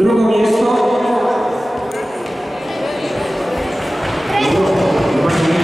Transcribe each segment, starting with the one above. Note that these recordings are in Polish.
Drugo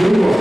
drugo.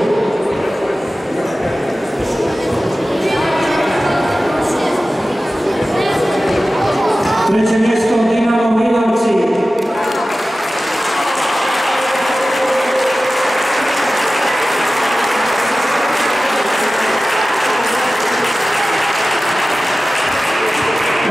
Treće mjesto Dinamo Milovci.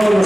Molim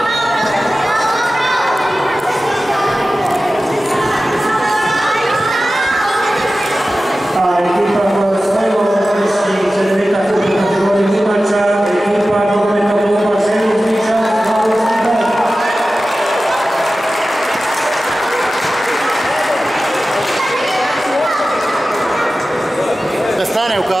né, o carro.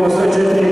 bastante gente